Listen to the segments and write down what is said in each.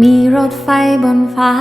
มีรถไฟบนฟ้า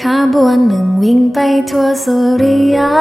ขบวนหนึ่งวิ่งไปทั่วสุริยา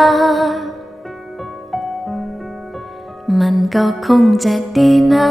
มันก็คงจะดีนะ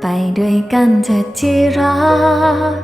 ไปด้วยกันเถิดที่รัก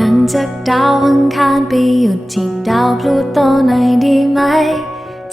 นั่งจากดาวอังคารไปหยุดที่ดาวพลูโตหน่อยดีไหม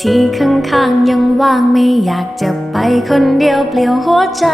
ที่ข้างๆยังว่างไม่อยากจะไปคนเดียวเปลี่ยวหัวใจ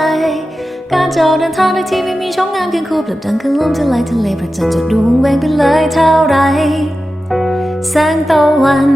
การจะออกเดินทางในที่ไม่มีช่องงานเคียงคู่เปลือบดังขึ้นลมทะเลทะเลประจันจะดูวงแวงไปเลยเท่าไร แสงตะวัน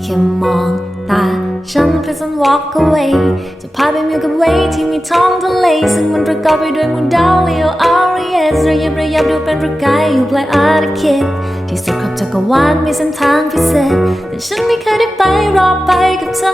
แค่มองตา ฉัน please walk away จะพาไปมิวกับเวที่มีท้องทะเล ซึ่งมันประกอบไปด้วยมูดาวเลียวอารีเอสระยิบระยับดูเป็นประกายอยู่ปลายอาร์คิดที่สุดของจักรวาลมีเส้นทางพิเศษ แต่ฉันไม่เคยได้ไปรอไปกับเธอ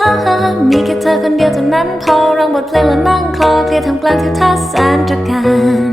มีแค่เธอคนเดียวเท่านั้นพอร้องบทเพลงและนั่งคลอเคลียร์ทำกลางทิวทัศน์แสนตระการ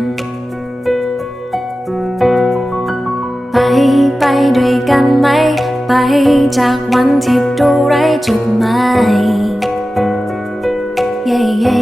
ไปไปด้วยกันไหม ไปจากวันที่ดูไรจุดหมายเย่เย่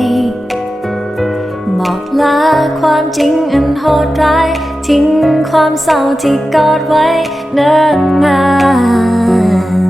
บอกลาความจริงอันโหดร้าย ทิ้งความเศร้าที่กอดไว้เนิ่นนา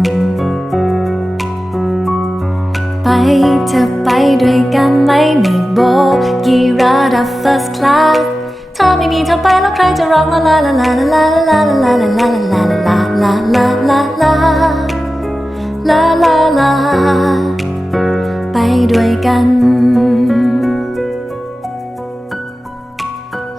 นไปเธอไปด้วยกันไหมในโบกีระดับ first class ไม่มีเธอไปแล้วใครจะร้องลาลาลาลาลาลาลาลาลาลาลาลาลาลาลาลาลาลาลาไปด้วยกัน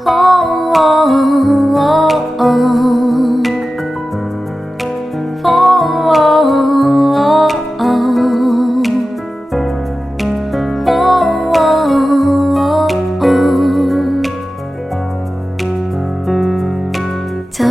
โอ้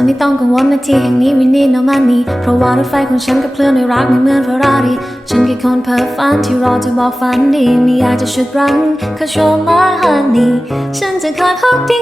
ไม่ต้องกังวลนาทีแห่งนี้วินีโนมันนีเพราะว่ารถไฟของฉันกับเคลื่อนในรักไม่เหมือนเฟอร์รารีฉันแค่คนเพ้อฝันที่รอจะบอกฝันดีไม่อยากจะชุดรั้งแค่โชมมาฮันนี่ฉันจะคอยพักดี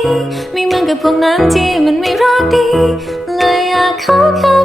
ไม่เหมือนกับพวกนั้นที่มันไม่รักดีเลยอยากขอแค่เข้า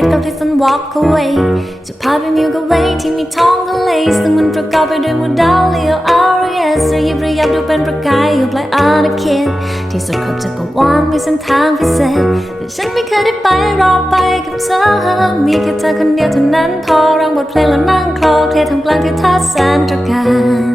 อยังมีเก็ตกับที่ n walk away จะพาไปมิวกับเวที่มีท้องทะเลซึ่งมันประกอบไปด้วยมูดาวเลียวอารีเอสระยิบระยับดูเป็นประกายอยู่ปลายอาณาเขตที่สุดของจักรวาลมีเส้นทางพิเศษแต่ฉันไม่เคยได้ไปรอไปกับเธอ มีแค่เธอคนเดียวเท่านั้นพอร้องบทเพลงแล้วนั่งคลอเคลียร์ทกลางที่ท่าแสนตระการ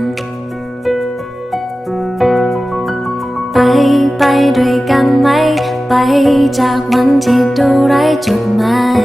ไปไปด้วยกันไหม จากวันที่ดูไรจุดหมาย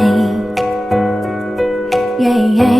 เย่เย่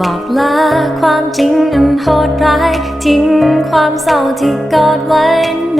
บอกลาความจริงอันโหดร้าย ทิ้งความเศร้าที่กอดไว้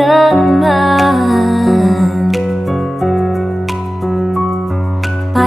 นานมา ไป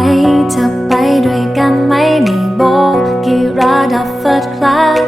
จะไปด้วยกันไหมในโบกีราดับเฟิร์สคลาส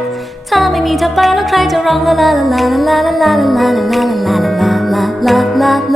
ถ้าไม่มีเธอไปแล้วใครจะร้องลาลาลาลาลาลาลาลาลาลา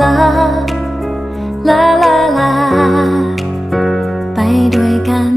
ลา ลาลาลา ไปด้วยกัน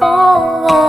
โอ้โอ้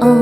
โอ้